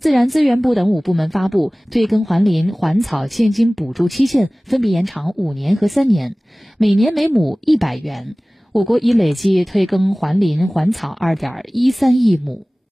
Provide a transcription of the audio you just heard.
自然资源部等五部门发布退耕还林还草现金补助期限，分别延长五年和三年，每年每亩一百元。我国已累计退耕还林还草二点一三亿亩。